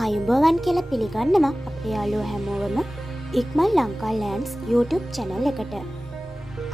අයුබෝවන් කියලා පිළිගන්නවා අපේ යාලුව හැමෝවම ඉක්මල් ලංකා ලෑන්ස් YouTube චැනල් එකට.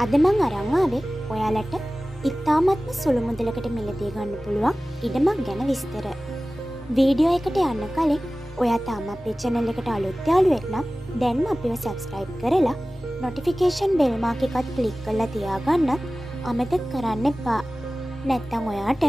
අදමං අරංආාවේ ඔයාලට ඉතාමත්ම සුළු මුදලකට මිලදී ගන්න පුළුවන් ඉඩමක් ගැන විස්තර. වීඩියෝ එකට යන්න කලින් ඔයා තාම අපේ චැනල් එකට අලුත්යාලුවෙක් නම් දැන්ම අපිව සබස්ක්‍රයිබ් කරලා නොටිෆිකේෂන් බෙල්මාක එකත් කලික් කරලා තියාගන්න අමතක් කරන්න එපා. නැත්තං ඔයාට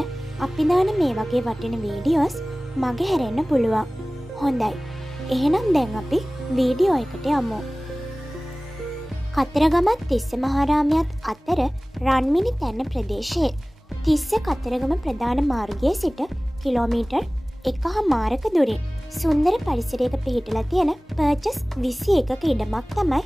අපිදාන මේ වගේ වටින වීඩියෝස් මගේ හැරෙන්න පුළුවන්. හොඳයි. එහෙනම් දැන් අපි වීඩියෝ එකට යමු. කතරගමත් තිස්ස මහාරාමයත් අතර රන්මිනි තැන්න ප්‍රදේශයේ තිස්ස කතරගම ප්‍රධාන මාර්ගය සිට කිලෝමීටර් එක හා මාරක දුරින් සුන්දර පරිසරයක පිහිටලා තියෙන පර්චස් විසි එකක ඉඩමක් තමයි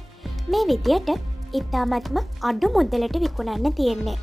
මේ විදියට ඉතාමත්ම අඩු මුද්දලට විකුණන්න තියෙන්නේ.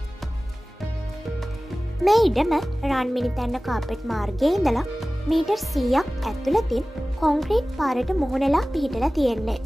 මේ ඉඩම රන්මිනි තැන්න කාපෙට් මාර්ගය ඉඳලා මීටර් සීයක් ඇතුළතින් කොංක්‍රීට් පාරට මුහුණලා පිහිටලා තියෙන්නේ.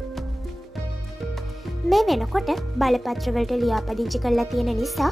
මේ වෙනකොට බලපත්‍රවලට ලියාපදිංචි කරලා තියෙන නිසා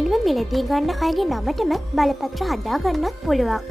ඉන්ව මිලදී ගන්න අයගේ නමටම බලපත්‍ර හදාගන්නත් පුළුවන්.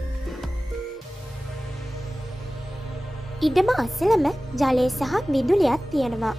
ඉඩම අසලම ජලය සහ විදුලියත් තියෙනවා.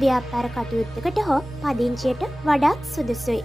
ව්‍යාපාර කටයුත්තකට හෝ පදිංචියට වඩාත් සුදුසුයි.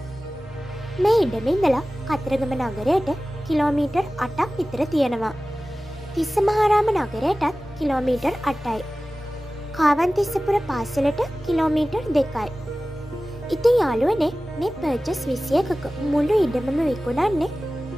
මේ ඉඩමින්දලා කතරගම නගරයට කිලෝමීටර් අටක් විතර තියෙනවා. තිස්ස මහාරාම නගරයටත් කිලෝමීටර් අටයි. කාවන්තිස්සපුර පාසලට කිලෝමීටර් දෙකයි. ඉතින් යාළුවනේ මේ පර්චස් විසිය එකක මුළු ඉඩමම විකුණන්නේ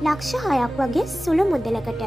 ලක්ෂ හයක් වගේ සුළු මුදලකට.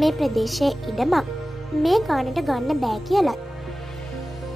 මේ ප්‍රදේශය ඉඩමක් මේ ගානට ගන්න බෑ කියලත්.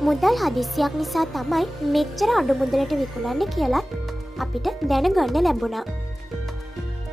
මුදල් හදිසියක් නිසා තමයි මෙච්චර අඩු මුදලට විකුණන්න කියලත් අපිට දැනගන්න ලැබුණා.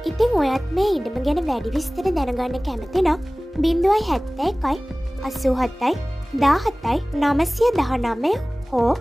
ඉතිං ඔයත් මේ ඉඩම ගැන වැඩි විස්තර දැනගන්න කැමතිනම් බින්දුවයි හැත්ත එකයි අස්සූහත්තයි දාහත්තයි නමසිය දහනමය හෝ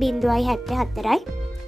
බින්දුවයි හැත්ත හත්තරයි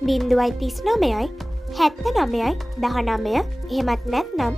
බින්දුවයි තිස් නමයයි හැත්ත නමයයි දහනමය එහෙමත් නැත්නම්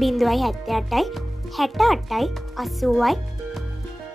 බින්දුවයි හැත්ත අටයි හැට අටයි අස්සූවයි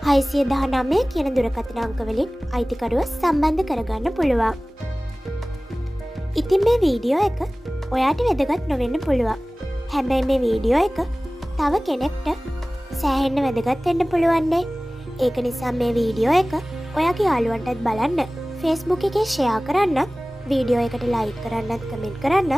හයිසිය දහනමය කියන දුරකථන අංකවලින් අයිතිකරුව සම්බන්ධ කරගන්න පුළුවන්. ඉතින් මේ වීඩියෝ එක ඔයාට වැදගත් නොවෙන්න පුළුවන්. හැබැයි මේ වීඩියෝ එක තව කෙනෙක්ට සෑහෙන්න වැදගත් වෙන්න පුළුවන්නේ ඒක නිසා මේ වීඩියෝ එක ඔයාගේ යාළුවන්ටත් බලන්න ෆෙස්බුක් එකේ ෂයා කරන්න වීඩියෝ එකට ලයි කරන්නත් කමෙන්ට් කරන්න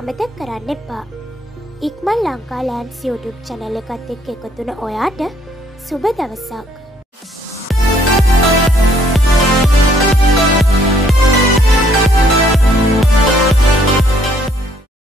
අමතක් කරන්න එපා. ඉක්මල් ලංකා ලෑන්ස් YouTube චැනල එකත් එක් එකතුන ඔයාට සුබ දවසක්.